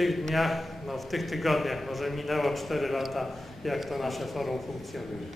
tych dniach, no w tych tygodniach, może minęło 4 lata, jak to nasze forum funkcjonuje.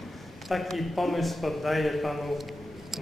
Taki pomysł poddaję panu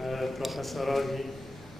e, profesorowi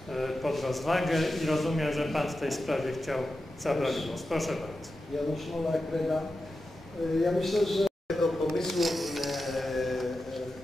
e, pod rozwagę i rozumiem, że pan w tej sprawie chciał zabrać głos. Proszę bardzo. Janusz Nolak. Y, Ja myślę, że tego pomysłu e,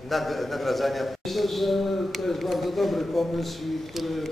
e, nad, nadradzania myślę, że to jest bardzo dobry pomysł, który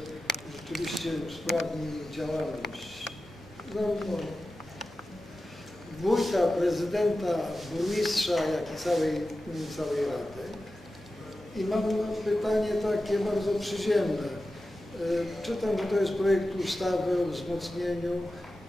rzeczywiście usprawni działalność zarówno wójta, prezydenta, burmistrza, jak i całej, całej Rady. I mam pytanie takie bardzo przyziemne. Y, Czytam, że to jest projekt ustawy o wzmocnieniu.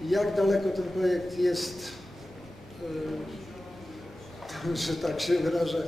Jak daleko ten projekt jest, y, że tak się wyrażę,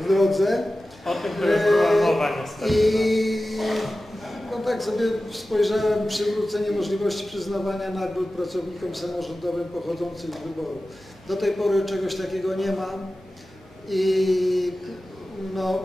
w drodze? O tym była mowa niestety. I no tak sobie spojrzałem, przywrócenie możliwości przyznawania nagród pracownikom samorządowym pochodzących z wyboru. Do tej pory czegoś takiego nie ma i no,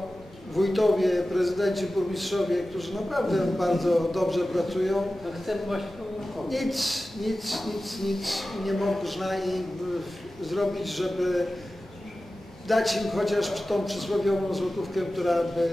wójtowie, prezydenci, burmistrzowie, którzy naprawdę bardzo dobrze pracują, nic, nic, nic, nic nie można im zrobić, żeby dać im chociaż tą przysłowiową złotówkę, która by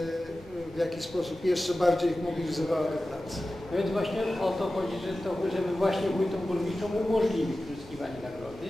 w jakiś sposób jeszcze bardziej ich mobilizowała do pracy. No Więc właśnie o to chodzi, że to, żeby właśnie wójtom burmistrzom umożliwić uzyskiwanie nagrody.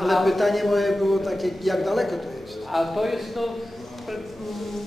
Ale pytanie moje było takie, jak daleko to jest? A to jest to,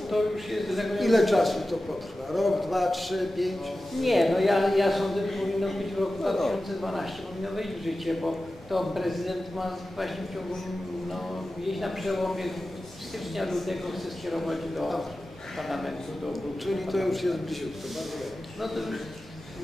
to już jest. Ile czasu to potrwa? Rok, dwa, trzy, pięć? Nie, no ja, ja sądzę, że powinno być w roku 2012, powinno wejść w życie, bo to prezydent ma właśnie w ciągu, no gdzieś na przełomie stycznia, lutego chce skierować do parlamentu, do grupy. Czyli to już jest bliziutko, bardzo dobrze. No to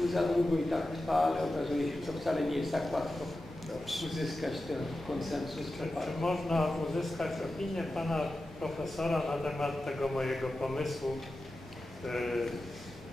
już za długo i tak trwa, ale okazuje się, że to wcale nie jest tak łatwo Dobrze. uzyskać ten konsensus. Czy, czy można uzyskać opinię pana profesora na temat tego mojego pomysłu e,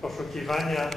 poszukiwania e,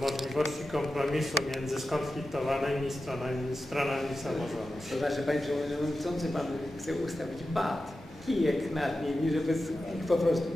możliwości kompromisu między skonfliktowanymi stronami, stronami samorządu? To znaczy, Panie Przewodniczący, Pan chce ustawić bat, kijek nad nimi, żeby ich po prostu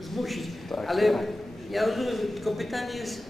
zmusić. Ale ja rozumiem, tylko pytanie jest,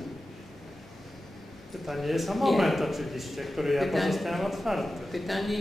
Pytanie jest o moment oczywiście, który ja Pytanie- pozostawiam otwarty. pytanie,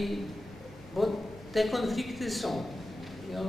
bo te konflikty są. No,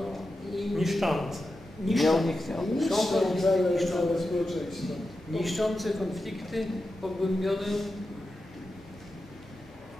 i Niszczące. niszczą, Niszczą są konflikty niszczące. niszczące konflikty pogłębione.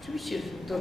Oczywiście to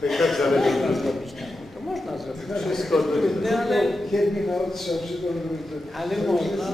to i tak zależy od tak. Można zrobić. Wszystko trudne, ale, Jedni ale można,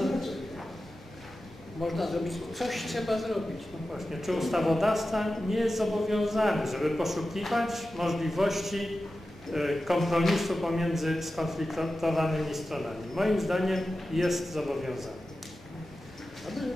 można zrobić. Coś trzeba zrobić. No właśnie, czy ustawodawca nie jest zobowiązany, żeby poszukiwać możliwości e, kompromisu pomiędzy skonfliktowanymi stronami? Moim zdaniem jest zobowiązany. Dobrze,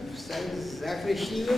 zakreśliłem.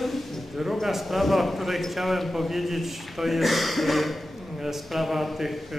Druga sprawa, o której chciałem powiedzieć, to jest e, e, sprawa tych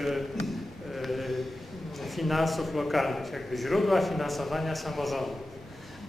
finansów lokalnych, jakby źródła finansowania samorządów.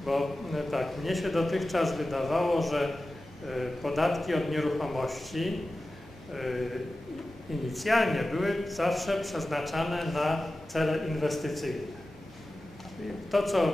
Bo e, tak, mnie się dotychczas wydawało, że e, podatki od nieruchomości e, inicjalnie były zawsze przeznaczane na cele inwestycyjne. To, co e,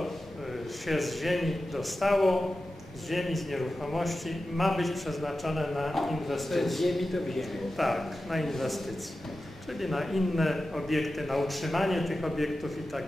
się z ziemi dostało, z ziemi, z nieruchomości, ma być przeznaczone na inwestycje. ziemi, to ziemi. Tak, na inwestycje, czyli na inne obiekty, na utrzymanie tych obiektów i tak.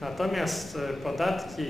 Natomiast e, podatki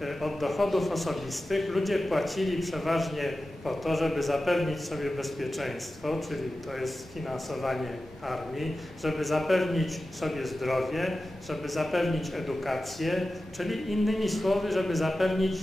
e, od dochodów osobistych ludzie płacili przeważnie po to, żeby zapewnić sobie bezpieczeństwo, czyli to jest finansowanie armii, żeby zapewnić sobie zdrowie, żeby zapewnić edukację, czyli innymi słowy, żeby zapewnić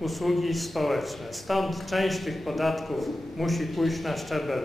usługi społeczne. Stąd część tych podatków musi pójść na szczebel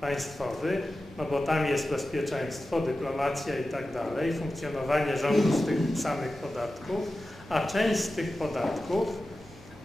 państwowy, no bo tam jest bezpieczeństwo, dyplomacja i tak dalej, funkcjonowanie rządu z tych samych podatków, a część z tych podatków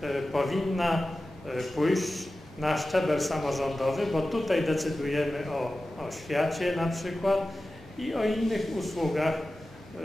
e, powinna e, pójść na szczebel samorządowy, bo tutaj decydujemy o oświacie na przykład i o innych usługach e,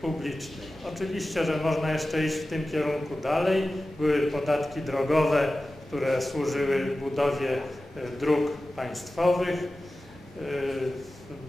publicznych. Oczywiście, że można jeszcze iść w tym kierunku dalej. Były podatki drogowe, które służyły budowie dróg państwowych. E,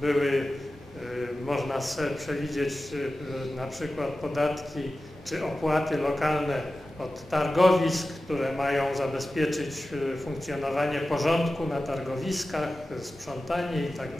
Były, e, można przewidzieć e, na przykład podatki czy opłaty lokalne od targowisk, które mają zabezpieczyć funkcjonowanie porządku na targowiskach, sprzątanie i tak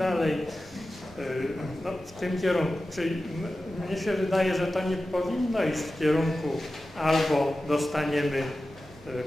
No, w tym kierunku, czyli mnie się wydaje, że to nie powinno iść w kierunku albo dostaniemy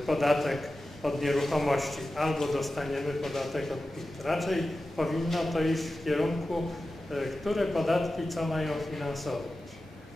podatek od nieruchomości, albo dostaniemy podatek od PIT. Raczej powinno to iść w kierunku, e, które podatki co mają finansować.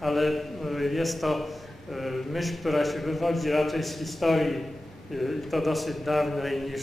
Ale e, jest to e, myśl, która się wywodzi raczej z historii i to dosyć dawnej niż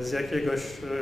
z jakiegoś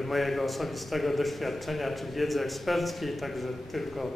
mojego osobistego doświadczenia czy wiedzy eksperckiej, także tylko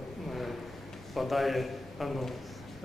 podaję panu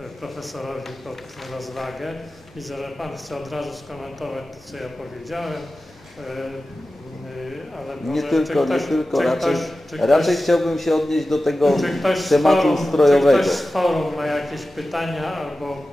profesorowi pod rozwagę. Widzę, że pan chce od razu skomentować to, co ja powiedziałem. e, e, Ale Nie tylko, ktoś, nie tylko, czy raczej, ktoś, czy ktoś, raczej chciałbym się odnieść do tego tematu forum, ustrojowego. Czy ktoś z forum ma jakieś pytania albo,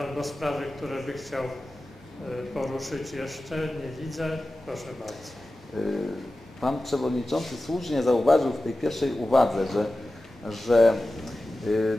albo sprawy, które by chciał poruszyć jeszcze? Nie widzę. Proszę bardzo. Pan Przewodniczący słusznie zauważył w tej pierwszej uwadze, że, że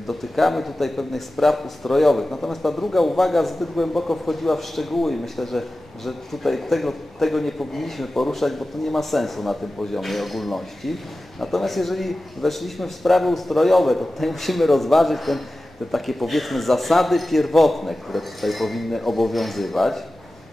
dotykamy tutaj pewnych spraw ustrojowych. Natomiast ta druga uwaga zbyt głęboko wchodziła w szczegóły i myślę, że, że tutaj tego, tego nie powinniśmy poruszać, bo to nie ma sensu na tym poziomie ogólności. Natomiast jeżeli weszliśmy w sprawy ustrojowe, to tutaj musimy rozważyć ten, te takie powiedzmy zasady pierwotne, które tutaj powinny obowiązywać,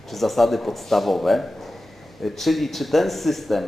czy zasady podstawowe. Y, Czyli czy ten system,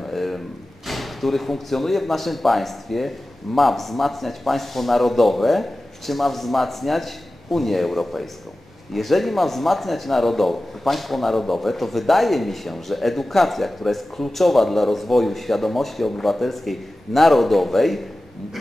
który funkcjonuje w naszym państwie, ma wzmacniać państwo narodowe, czy ma wzmacniać Unię Europejską? Jeżeli ma wzmacniać narodowe, państwo narodowe, to wydaje mi się, że edukacja, która jest kluczowa dla rozwoju świadomości obywatelskiej narodowej,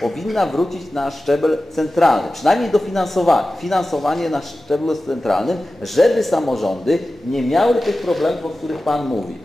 powinna wrócić na szczebel centralny, przynajmniej dofinansowanie, finansowanie na szczeblu centralnym, żeby samorządy nie miały tych problemów, o których Pan mówi.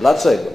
Dlaczego?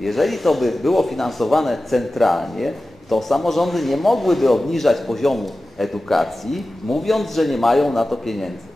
Jeżeli to by było finansowane centralnie, to samorządy nie mogłyby obniżać poziomu edukacji, mówiąc, że nie mają na to pieniędzy.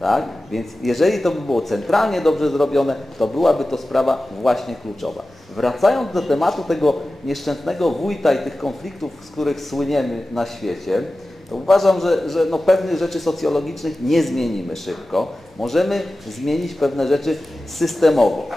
Tak? Więc jeżeli to by było centralnie dobrze zrobione, to byłaby to sprawa właśnie kluczowa. Wracając do tematu tego nieszczęsnego wójta i tych konfliktów, z których słyniemy na świecie, to uważam, że, że no pewnych rzeczy socjologicznych nie zmienimy szybko. Możemy zmienić pewne rzeczy systemowo.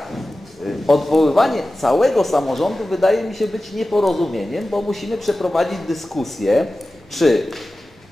Y, Odwoływanie całego samorządu wydaje mi się być nieporozumieniem, bo musimy przeprowadzić dyskusję, czy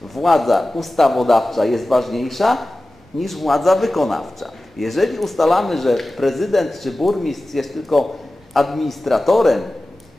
władza ustawodawcza jest ważniejsza niż władza wykonawcza. Jeżeli ustalamy, że prezydent czy burmistrz jest tylko administratorem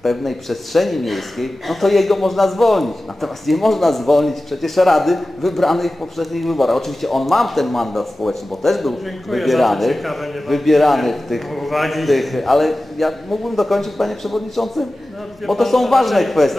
pewnej przestrzeni miejskiej, no to jego można zwolnić. Natomiast nie można zwolnić przecież rady wybranej w poprzednich wyborach. Oczywiście on ma ten mandat społeczny, bo też był Dziękuję wybierany, ciekawe, wybierany w tych, w tych, ale ja mógłbym dokończyć Panie Przewodniczący? No, Bo to są ważne kwestie,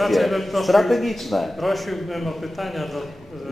prosił- strategiczne. Prosiłbym o pytania do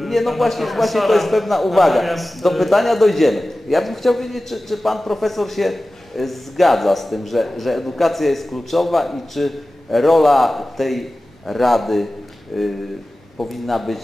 y, Nie, no właśnie, właśnie to jest pewna uwaga. Natomiast, Do y, pytania dojdziemy. Ja bym chciał wiedzieć, czy, czy Pan Profesor się y, zgadza z tym, że, że edukacja jest kluczowa i czy rola tej Rady y, powinna być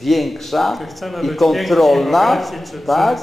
większa i kontrolna tak,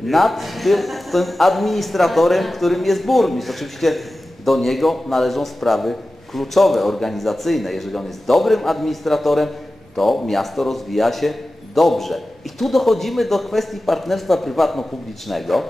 nad tym, tym administratorem, którym jest burmistrz. Oczywiście do niego należą sprawy kluczowe, organizacyjne. Jeżeli on jest dobrym administratorem, to miasto rozwija się dobrze. I tu dochodzimy do kwestii partnerstwa prywatno-publicznego.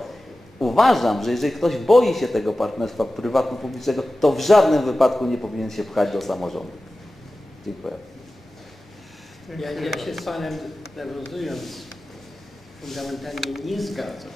Uważam, że jeżeli ktoś boi się tego partnerstwa prywatno-publicznego, to w żadnym wypadku nie powinien się pchać do samorządu. Dziękuję. Ja, ja się z Panem, nawiązując, fundamentalnie nie zgadzam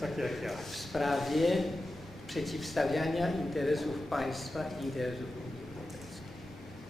Tak jak ja. w sprawie przeciwstawiania interesów państwa i interesów Unii Europejskiej.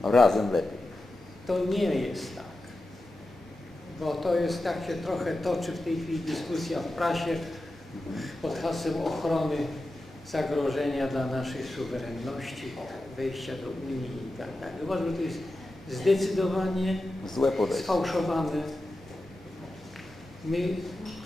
No, razem lepiej. To nie jest tak, bo to jest tak się trochę toczy w tej chwili dyskusja w prasie pod hasłem ochrony zagrożenia dla naszej suwerenności, wejścia do Unii i tak dalej. Uważam, że to jest zdecydowanie Złe podejście. sfałszowane. My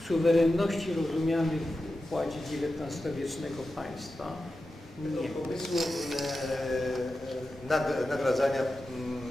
suwerenności rozumiamy w układzie XIX-wiecznego państwa. Nie. pomysłu e, nad, nagradzania mm,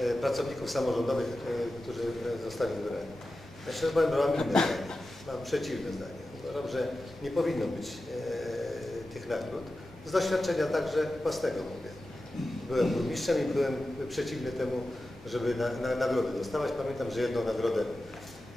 e, pracowników samorządowych, e, którzy e, zostali wybrani. Powiem, że mam inne zdanie. Mam przeciwne zdanie. Uważam, że nie powinno być e, tych nagród. Z doświadczenia także własnego mówię. Byłem burmistrzem i byłem przeciwny temu, żeby na, na, nagrody dostawać. Pamiętam, że jedną nagrodę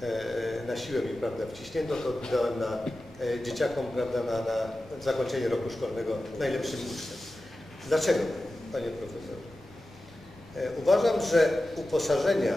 e, na siłę mi prawda, wciśnięto, to dałem na, e, dzieciakom prawda, na, na zakończenie roku szkolnego najlepszym uczniom. Dlaczego, panie profesorze? Uważam, że uposażenia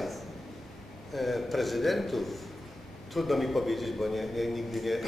e, prezydentów, trudno mi powiedzieć, bo nie, nie, nigdy nie, e,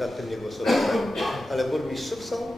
nad tym nie głosowałem, ale burmistrzów są e,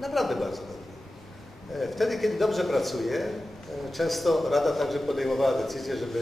naprawdę bardzo dobre. E, Wtedy, kiedy dobrze pracuje, e, często Rada także podejmowała decyzję, żeby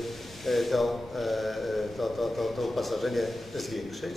e, to, e, to, to, to, to uposażenie zwiększyć.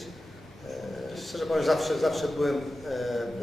E, Szczerze powiem, zawsze, zawsze byłem,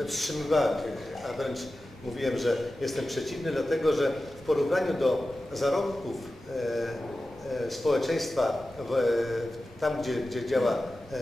e, wstrzymywałem się, a wręcz mówiłem, że jestem przeciwny, dlatego że w porównaniu do zarobków e, e, społeczeństwa w- tam, gdzie, gdzie działa e,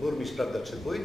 burmistrz prawda, czy wójt,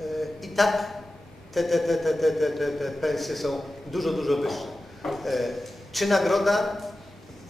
e, i tak te, te, te, te, te, te, te, te pensje są dużo, dużo wyższe. E, Czy nagroda?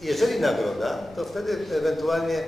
Jeżeli nagroda, to wtedy ewentualnie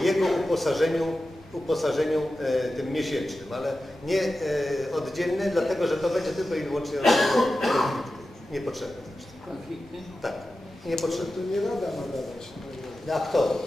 w jego uposażeniu, uposażeniu e, tym miesięcznym, ale nie e, oddzielny, dlatego że to będzie tylko i wyłącznie konflikty. niepotrzebne. zresztą. Konflikty? Tak, niepotrzebne. To nie Rada ma dawać. A kto?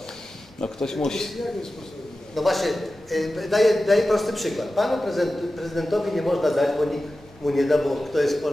No ktoś musi. W jaki sposób? No właśnie, y, daję, daję prosty przykład. Panu prezydent- prezydentowi nie można dać, bo nikt mu nie da, bo kto jest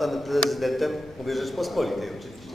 panem prezydentem, mówię Rzeczpospolitej oczywiście.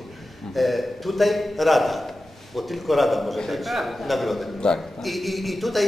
E, tutaj Rada, bo tylko Rada może dać Prawda. nagrodę. Tak. I, i, I tutaj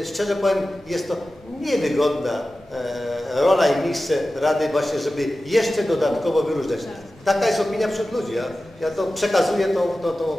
y, szczerze powiem, jest to niewygodna e, rola i miejsce Rady właśnie, żeby jeszcze dodatkowo wyróżniać. Taka jest opinia wśród ludzi. Ja, ja to przekazuję tą, tą, tą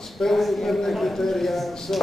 Spełnił pewne kryteria, są.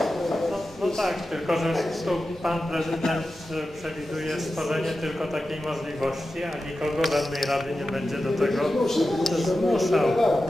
No, no tak, tylko że tu pan prezydent e, przewiduje stworzenie tylko takiej możliwości, a nikogo żadnej rady nie będzie do tego zmuszał.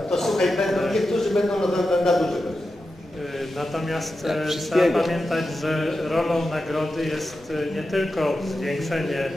To słuchaj, będą, niektórzy będą na, na, na duże. Y, Natomiast e, wszystkiego. trzeba pamiętać, że rolą nagrody jest nie tylko zwiększenie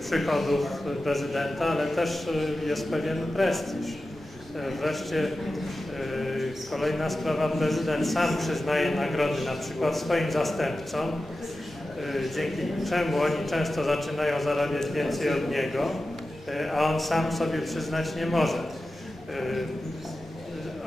przychodów prezydenta, ale też jest pewien prestiż. Wreszcie e, kolejna sprawa, prezydent sam przyznaje nagrody na przykład swoim zastępcom, e, dzięki czemu oni często zaczynają zarabiać więcej od niego, e, a on sam sobie przyznać nie może.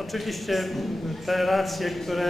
Oczywiście te racje, które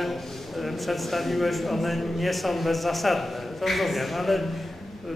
przedstawiłeś, one nie są bezzasadne, rozumiem, ale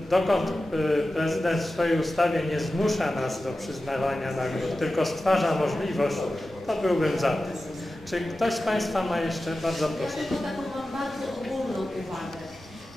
dokąd e, prezydent w swojej ustawie nie zmusza nas do przyznawania nagród, tylko stwarza możliwość, to byłbym za tym. Czy ktoś z Państwa ma jeszcze? Bardzo Ja proszę. tylko taką mam bardzo ogólną uwagę.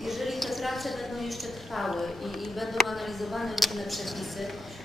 Jeżeli te prace będą jeszcze trwały i, i będą analizowane różne przepisy,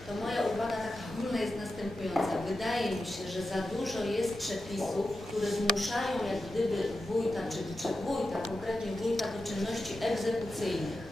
to moja uwaga taka ogólna jest następująca. Wydaje mi się, że za dużo jest przepisów, które zmuszają jak gdyby wójta, czy, czy wójta, konkretnie wójta do czynności egzekucyjnych.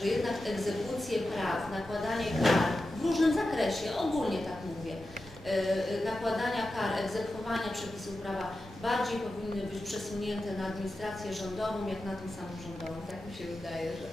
Że jednak egzekucje praw, nakładanie kar w różnym zakresie, ogólnie tak mówię, e, e, nakładania kar, egzekwowania przepisów prawa bardziej powinny być przesunięte na administrację rządową, jak na tą samorządową. Tak mi się wydaje, że,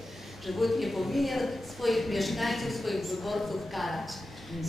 że wójt nie powinien swoich mieszkańców, swoich wyborców karać.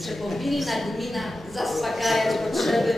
Że powinna gmina zaspokajać potrzeby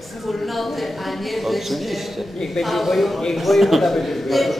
wspólnoty, a nie być Oczywiście. Niech będzie woju, niech wojewoda będzie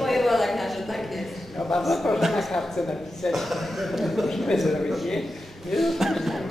wojewoda każe. No bardzo proszę na kartce napisać. Musimy zrobić, nie? nie?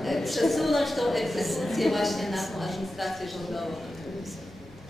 E, Przesunąć tą egzekucję właśnie na tą administrację rządową.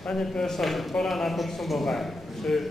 Panie profesorze, pora na podsumowanie. Czy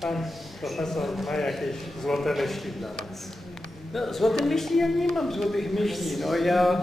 Pan profesor ma jakieś złote myśli dla nas? No, złote myśli, ja nie mam złotych myśli. No, ja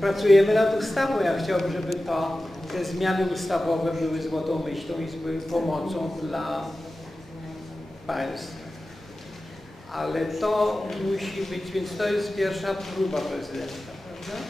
pracujemy nad ustawą. Ja chciałbym, żeby to, te zmiany ustawowe były złotą myślą i były pomocą dla państwa. Ale to musi być, więc to jest pierwsza próba prezydenta, prawda?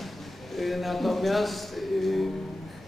Y, Natomiast y,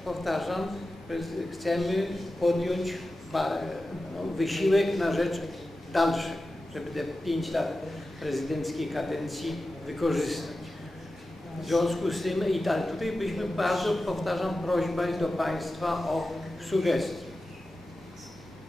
powtarzam, chcemy podjąć no, wysiłek na rzecz dalszych, żeby te pięć lat prezydenckiej kadencji wykorzystać. W związku z tym i tak, tutaj byśmy bardzo, powtarzam, prośba jest do Państwa o sugestie.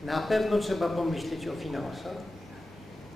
Na pewno trzeba pomyśleć o finansach.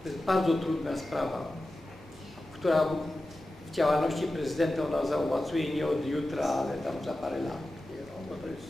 To jest bardzo trudna sprawa, która w działalności prezydenta ona zaowocuje nie od jutra, ale tam za parę lat, nie, no, bo to jest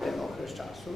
ten okres czasu.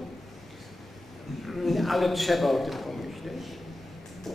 Ale trzeba o tym pomyśleć.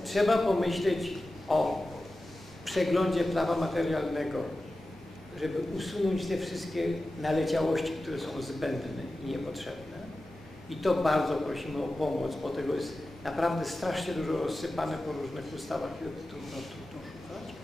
Trzeba pomyśleć o przeglądzie prawa materialnego, żeby usunąć te wszystkie naleciałości, które są zbędne i niepotrzebne. I to bardzo prosimy o pomoc, bo tego jest naprawdę strasznie dużo rozsypane po różnych ustawach i trudno, trudno szukać.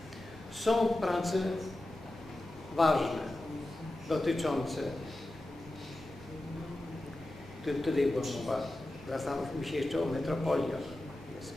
Są prace ważne, dotyczące, tu- tutaj była mowa, zastanówmy się jeszcze o metropoliach. Jest,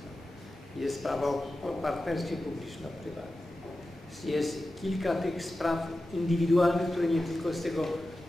jest sprawa o, o partnerstwie publiczno-prywatnym. Jest kilka tych spraw indywidualnych, które nie tylko z tego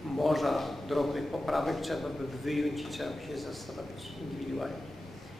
morza drobnych poprawek trzeba by wyjąć i trzeba by się zastanowić indywidualnie.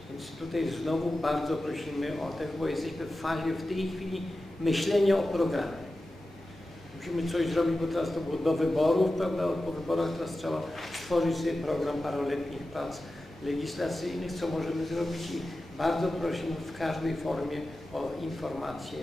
Więc tutaj znowu bardzo prosimy o to, bo jesteśmy w fazie w tej chwili myślenia o programie. Musimy coś zrobić, bo teraz to było do wyborów, prawda? Po wyborach teraz trzeba stworzyć sobie program paroletnich prac legislacyjnych, co możemy zrobić i bardzo prosimy w każdej formie o informacje,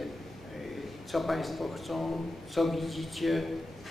co Państwo chcą, co widzicie,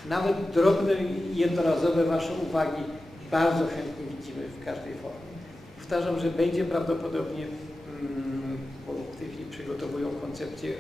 nawet drobne jednorazowe Wasze uwagi bardzo chętnie widzimy w każdej formie. Powtarzam, że będzie prawdopodobnie, mm, bo w tej chwili przygotowują koncepcję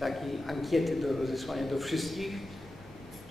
takiej ankiety do rozesłania do wszystkich,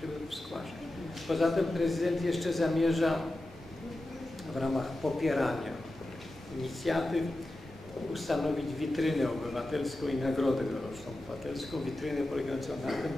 żeby zgłaszać. Poza tym prezydent jeszcze zamierza w ramach popierania inicjatyw ustanowić witrynę obywatelską i nagrodę doroczną obywatelską. Witrynę polegającą na tym,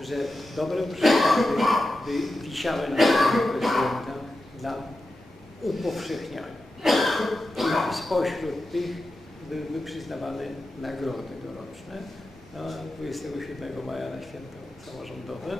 że dobre przykłady by wisiały na prezydenta dla upowszechniania. I spośród tych byłyby przyznawane nagrody doroczne no, 27 maja na święto samorządowe.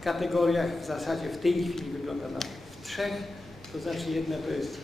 W kategoriach w zasadzie w tej chwili wygląda na w trzech, to znaczy jedna to jest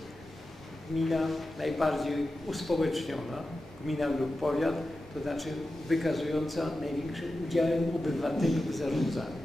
gmina najbardziej uspołeczniona, gmina lub powiat, to znaczy wykazująca największym udziałem obywateli w zarządzaniu.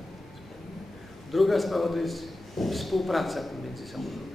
Druga sprawa to jest współpraca pomiędzy samorządami.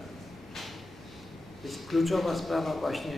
Jest kluczowa sprawa właśnie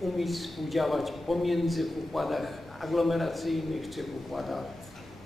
umieć współdziałać pomiędzy w układach aglomeracyjnych czy w układach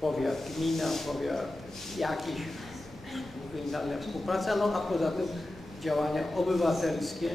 powiat, gmina, powiat, jakiś inna współpraca, no a poza tym działania obywatelskie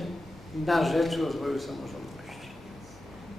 na rzecz rozwoju samorządności.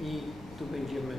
I tu będziemy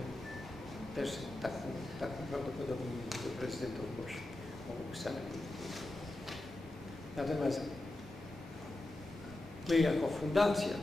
też taką, taką prawdopodobnie do prezydenta ogłosić o ustaleniu. Natomiast my jako fundacja,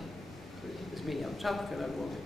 zmieniam czapkę na głowie,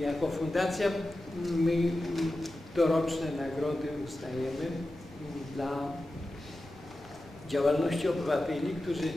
jako fundacja my doroczne nagrody ustajemy dla działalności obywateli, którzy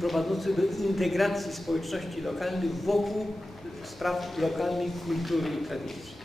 prowadzący do integracji społeczności lokalnych wokół spraw lokalnej kultury i tradycji.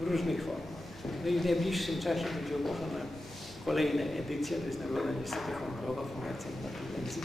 W różnych formach. No i w najbliższym czasie będzie ogłoszona kolejna edycja, to jest nagroda niestety honorowa, Fundacja pieniędzy,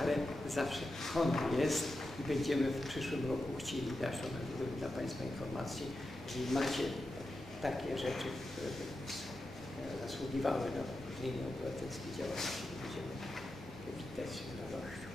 ale zawsze honor jest i będziemy w przyszłym roku chcieli dać dla Państwa informacji, jeżeli macie takie rzeczy, które e, zasługiwały na wyróżnienie obywatelskie działalności, z radością.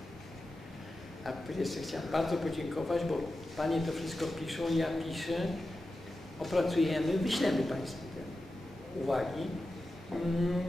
A jeszcze chciałem bardzo podziękować, bo Panie to wszystko piszą, ja piszę, opracujemy, wyślemy Państwu te uwagi mm,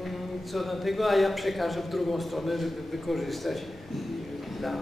co do tego, a ja przekażę w drugą stronę, żeby wykorzystać y, dla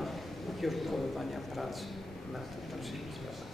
ukierunkowywania prac nad naszymi sprawami.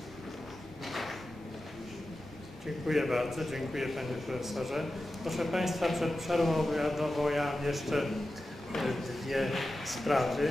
Dziękuję bardzo, dziękuję Panie Profesorze. Proszę Państwa, przed przerwą obiadową ja jeszcze dwie sprawy. E,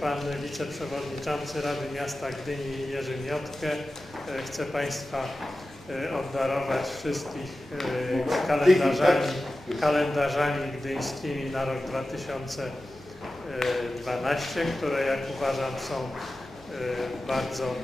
Pan Wiceprzewodniczący Rady Miasta Gdyni Jerzy Miotkę e, chce Państwa e, obdarować wszystkich kalendarzami, kalendarzami gdyńskimi na rok 2012, które jak uważam są bardzo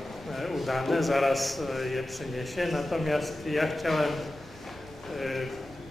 udane, zaraz je przyniesie. Natomiast ja chciałem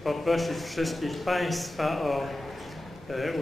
poprosić wszystkich Państwa o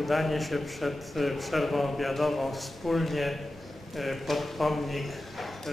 udanie się przed e, przerwą obiadową wspólnie e, pod pomnik, e,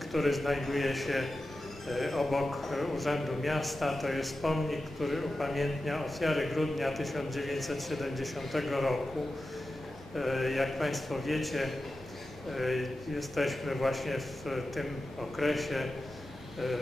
który znajduje się e, obok e, Urzędu Miasta. To jest pomnik, który upamiętnia ofiary grudnia 1970 roku. E, Jak Państwo wiecie, E, Jesteśmy właśnie w tym okresie, e,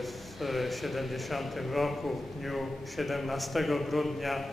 w 70 roku, w dniu 17 grudnia e,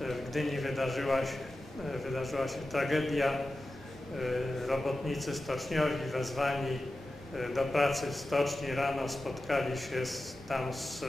w Gdyni wydarzyła się, e, wydarzyła się tragedia. E, Robotnicy stoczniowi wezwani e, do pracy w stoczni rano spotkali się z, tam z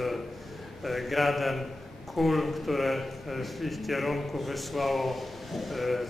gradem kul, które w ich kierunku wysłało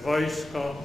wojsko.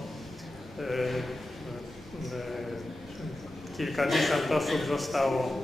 kilkadziesiąt osób zostało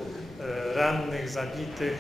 rannych, zabitych.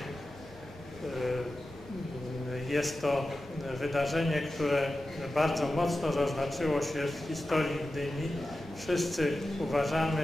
Jest to wydarzenie, które bardzo mocno zaznaczyło się w historii Gdyni. Wszyscy uważamy,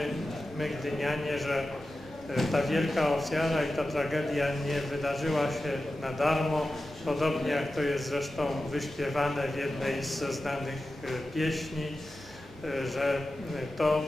my Gdynianie, że e, ta wielka ofiara i ta tragedia nie wydarzyła się na darmo, podobnie jak to jest zresztą wyśpiewane w jednej ze znanych e, pieśni, e, że to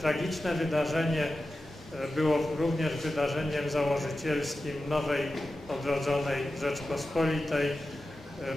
tragiczne wydarzenie było również wydarzeniem założycielskim nowej, odrodzonej Rzeczpospolitej,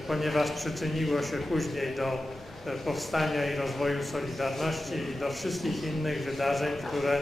ponieważ przyczyniło się później do e, powstania i rozwoju Solidarności i do wszystkich innych wydarzeń, które, e,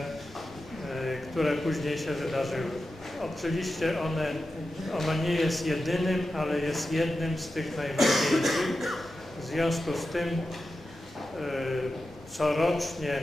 które później się wydarzyły. Oczywiście one, ono nie jest jedynym, ale jest jednym z tych najważniejszych. W związku z tym e, corocznie e,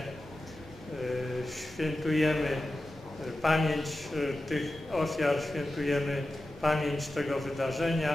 świętujemy e, pamięć e, tych ofiar, świętujemy pamięć tego wydarzenia.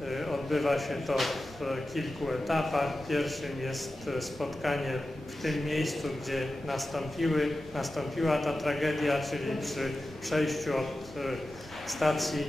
E, Odbywa się to w kilku etapach. Pierwszym jest e, spotkanie w tym miejscu, gdzie nastąpiły, nastąpiła ta tragedia, czyli przy przejściu od e, stacji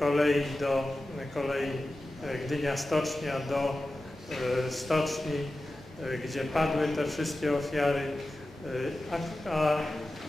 kolei do kolei Gdynia Stocznia do stoczni, gdzie padły te wszystkie ofiary, a, a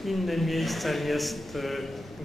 innym miejscem jest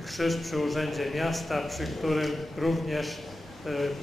krzyż przy Urzędzie Miasta, przy którym również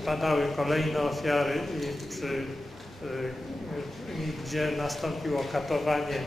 padały kolejne ofiary i przy, e, gdzie nastąpiło katowanie e,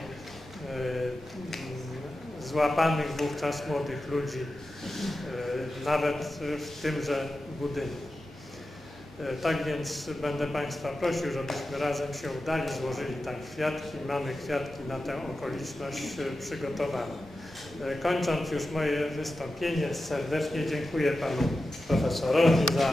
złapanych wówczas młodych ludzi, e, nawet w tymże budynku. E, Tak więc będę Państwa prosił, żebyśmy razem się udali, złożyli tam kwiatki. Mamy kwiatki na tę okoliczność e, przygotowane. E, Kończąc już moje wystąpienie, serdecznie dziękuję Panu Profesorowi za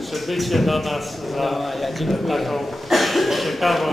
przybycie do nas, za No, taką ciekawą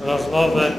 rozmowę.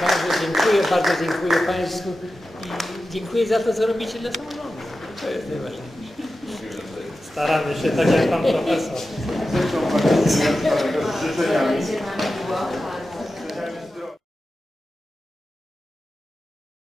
Bardzo dziękuję, bardzo dziękuję Państwu i dziękuję za to, co robicie dla samorządu. To jest najważniejsze. Staramy się, tak jak Pan Profesor. Miło, ale